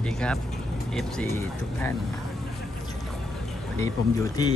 วัสดีครับ FC ทุกท่าน วันนี้ผมอยู่ที่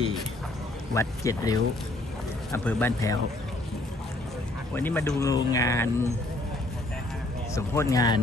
วัดเจ็ดริ้วอำเภอบ้านแพ้ว วันนี้มาดูงานสมโพธงาน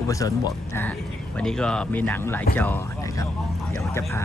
อุปสมบทนะฮะวันนี้ก็มีหนังหลายจอนะครับ เดี๋ยวจะพา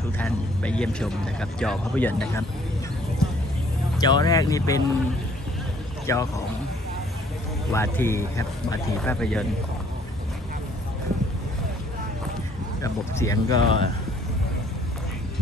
ทุกท่านไปเยี่ยมชมนะครับ จอภาพยนตร์นะครับ จอแรกนี่เป็นจอของวาทีครับวาทีภาพยนตร์ ระบบเสียงก็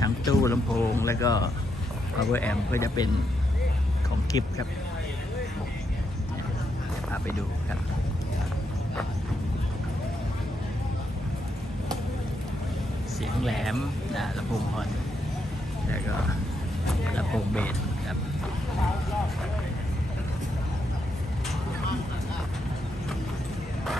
ทั้งตู้ลำโพงแล้วก็ power amp ก็จะเป็นของกิฟครับจะพาไปดูครับเสียงแหลมนะลำโพงฮอนแล้วก็ลำโพงเบสครับ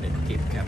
เป็น กิฟครับ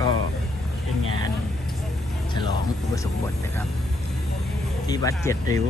ก็เป็นงานฉลองอุปสมบทนะครับ ที่วัดเจ็ดริ้ว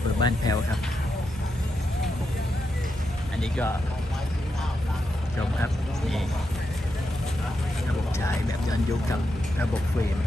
เปิดบ้านแพวครับ อันนี้ก็ชมครับนี่ระบบฉายแบบย้อนยุคกับระบบเฟรม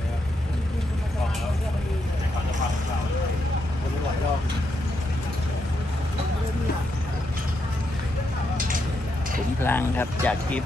ขุมพลังครับจากกิฟ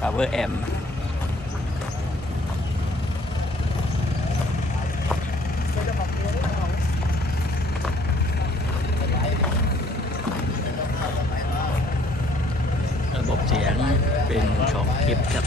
Power M ระบบเสียงเป็นของกิฟครับ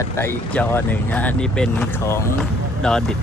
ถัดไปอีกจอหนึ่งนะฮะนี่เป็นของดอดิบ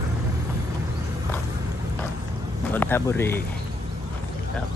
นนทบุรีครับ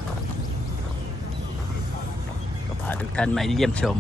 ก็พาทุกท่านมาเยี่ยมชม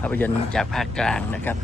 ภาพยนตร์จากภาคกลางนะครับ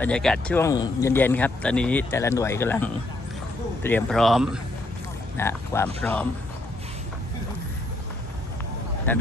บรรยากาศช่วงเย็นๆครับ ตอนนี้แต่ละหน่วยกำลังเตรียมพร้อมนะความพร้อม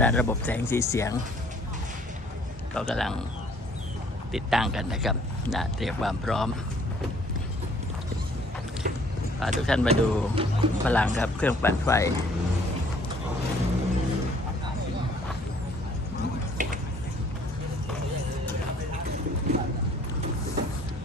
ด้านระบบแสงสีเสียง ก็กำลังติดตั้งกันนะครับนะเตรียมความพร้อมพาทุกท่านมาดูพลังครับเครื่องปั่นไฟ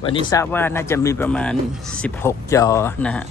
วันนี้ทราบว่าน่าจะมีประมาณ 16 จอนะฮะ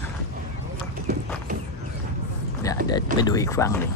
เดี๋ยวเดี๋ยวไปดูอีกฝั่งหนึ่ง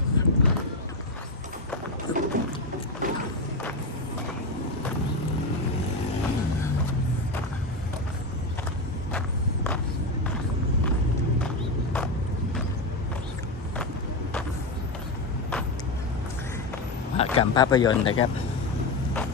กรรมภาพยนตร์นะครับ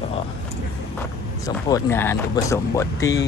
ก็ สมโพธิงานอุปสมบทที่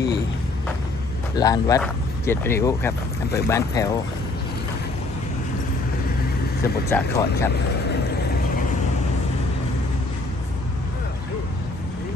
ลานวัดเจ็ดริ้วครับอำเภอบ้านแพวสมุทรสาครครับ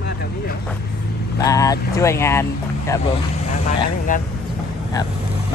มาแถวนี้เหรอมาช่วยงานครับผมมามากันเหมือนครับ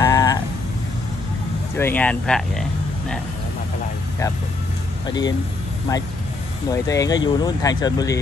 มาช่วยงานพระไงนะมาอะไรครับพอดีมาหน่วยตัวเองก็อยู่นู่นทางชนบุรี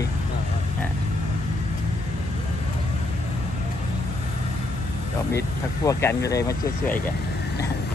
นะก็ มีพักพวกกันก็เลยมาช่วยๆกัน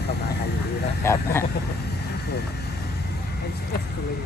เข้ามาใครอยู่ดีแล้วครับเอสเอสลิง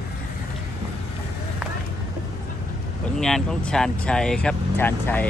ผลงานของชาญชัยครับ ชาญชัย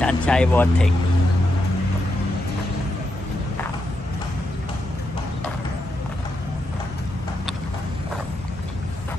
ชาญชัยวอเทค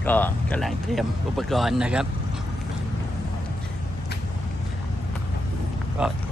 ก็กำลังเตรียมอุปกรณ์นะครับ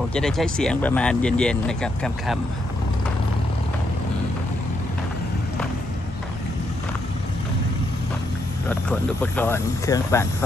ผมจะได้ใช้เสียงประมาณเย็นๆนะครับคำๆรถขนอุปกรณ์เครื่องปั่นไฟ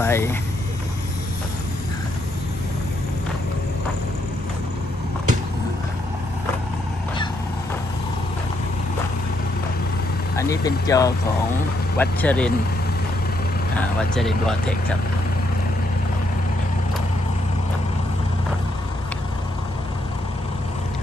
อันนี้เป็นจอของวัชรินวัชรินวอเทคครับ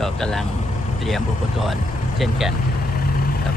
ก็กำลังเตรียมอุปกรณ์เช่นกันครับ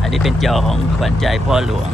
อันนี้เป็นจอของขวัญใจพ่อหลวง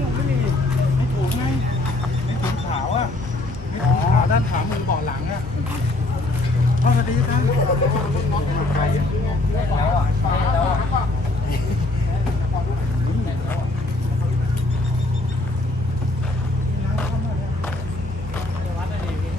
ยังไม่มีไม่ถูกไงไม่ถูกขาวอะไม่ถูกขาวด้านขวามือเบาะหลังอะพ่อสวัสดีครับใ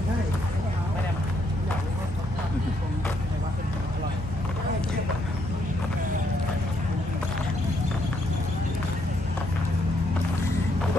ช่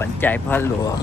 ขวัญใจพ่อหลวง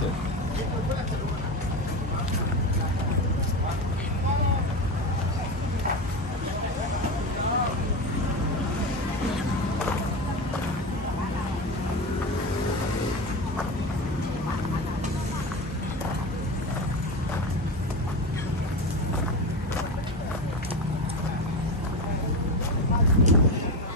สุดๆ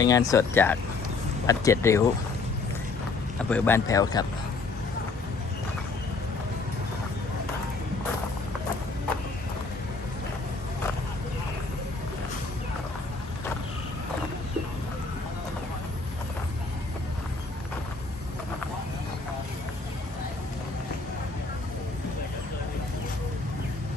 รายงานสดจากวัดเจ็ดริ้วอำเภอบ้านแพวครับ